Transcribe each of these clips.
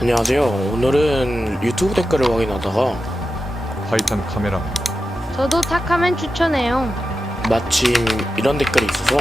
안녕하세요. 오늘은 유튜브 댓글을 확인하다가 타이탄 카메라 저도 탁하면 추천해요. 마침 이런 댓글이 있어서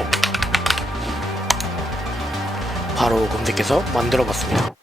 바로 검색해서 만들어 봤습니다.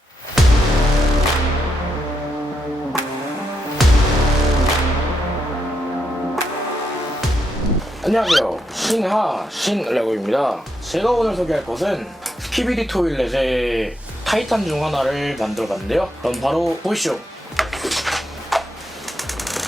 안녕하세요. 신하 신레고입니다. 제가 오늘 소개할 것은 스키비디 토일렛의 타이탄 중 하나를 만들어 봤는데요. 그럼 바로 보시죠.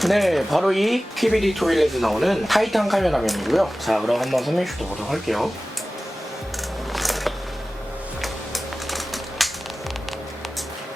네, 바로 이 PBD 토일렛에 나오는 타이탄 카메라맨이고요. 자, 그럼 한번 설명식도 보도록 할게요.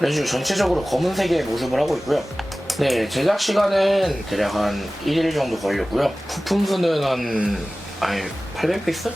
이런 전체적으로 검은색의 모습을 하고 있고요. 네, 제작 시간은 대략 한 1일 정도 걸렸고요. 부품 수는 한 아예 800피스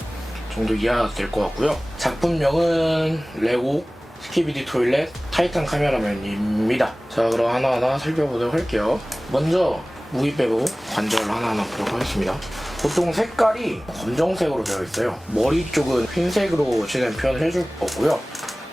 정도 이하 될 것 같고요. 작품명은 레고 스키비디 토일렛 타이탄 카메라맨입니다. 자, 그럼 하나하나 살펴보도록 할게요. 먼저 무기 빼고 관절을 하나하나 보도록 하겠습니다. 보통 색깔이 검정색으로 되어 있어요. 머리 쪽은 흰색으로 최대한 표현을 해줄 거고요.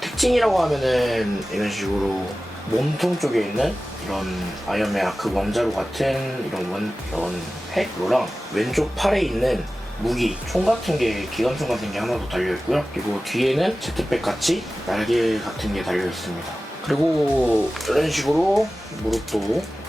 특징이라고 하면은 이런 식으로 몸통 쪽에 있는 이런 아이언맨 아크 원자로 같은 이런 원 이런 핵로랑 왼쪽 팔에 있는 무기 총 같은 게 기관총 같은 게 하나 더 달려 있고요. 그리고 뒤에는 제트백 같이 날개 같은 게 달려 있습니다. 그리고 이런 식으로 무릎도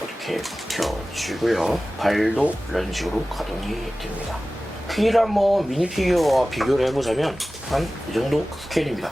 이렇게 펴주고요. 발도 이런 식으로 가동이 됩니다. 크기를 한번 미니 피규어와 비교를 해보자면 한 이 정도 스케일입니다.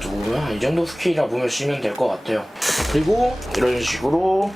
두고 보면 한 이 정도 스케일이라 보시면 될 것 같아요. 그리고 이런 식으로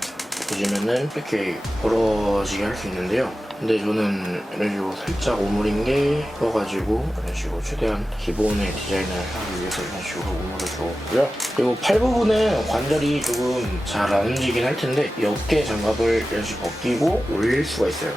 보시면은 이렇게 벌어지게 할 수 있는데요. 근데 저는 이런 식으로 살짝 오므린 게 떠가지고 이런 식으로 최대한 기본의 디자인을 하기 위해서 이런 식으로 오므려 주었고요. 그리고 팔 부분은 관절이 조금 잘 안 움직이긴 할 텐데 이 어깨 장갑을 이런 식으로 벗기고 올릴 수가 있어요.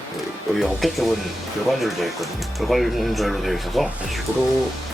여기 어깨 쪽은 불관절로 되어 있거든요. 불관절로 되어 있어서 이런 식으로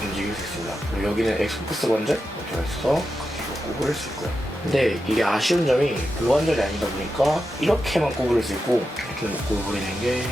움직일 수 있습니다. 그리고 여기는 엑스포스 관절 되어 있어서 이렇게 구부릴 수 있고요. 근데 이게 아쉬운 점이 불관절이 아니다 보니까 이렇게만 구부릴 수 있고 이렇게 못 구부리는 게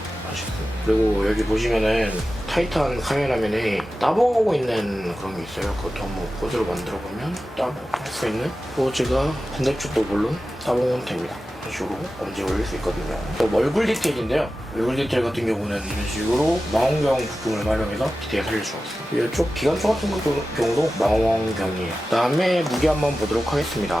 아쉽습니다. 그리고 여기 보시면은 타이탄 카메라맨에 따봉하고 있는 그런 게 있어요. 그것도 한번 포즈로 만들어 보면 따봉할 수 있는 포즈가 반대쪽도 물론 따봉은 됩니다. 이런 식으로 언제 올릴 수 있거든요. 또 얼굴 디테일인데요. 얼굴 디테일 같은 경우는 이런 식으로 망원경 부품을 활용해서 디테일 살려주었어요. 이쪽 기관총 같은 경우도 망원경이에요. 다음에 무기 한번 보도록 하겠습니다.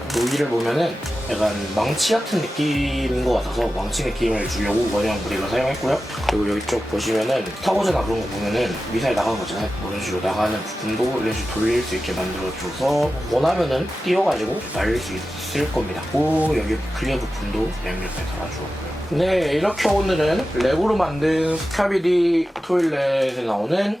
무기를 보면은 약간 망치 같은 느낌인 것 같아서 망치 느낌을 주려고 원형 무리를 사용했고요. 그리고 여기 쪽 보시면은 스타워즈나 그런 거 보면은 미사일 나가는 거 있잖아요. 뭐 이런 식으로 나가는 부품도 이런 식으로 돌릴 수 있게 만들어줘서 원하면은 띄워가지고 날릴 수 있을 겁니다. 그 여기 클리어 부품도 양옆에 달아주었고요. 네, 이렇게 오늘은 레고로 만든 스카비디 토일렛에 나오는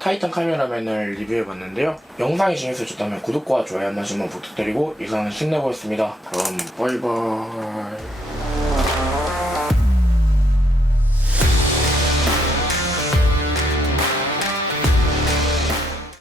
타이탄 카메라맨을 리뷰해봤는데요. 영상이 재밌으셨다면 구독과 좋아요 한 번씩만 부탁드리고 이상은 신내고였습니다. 그럼 바이바이. Bye.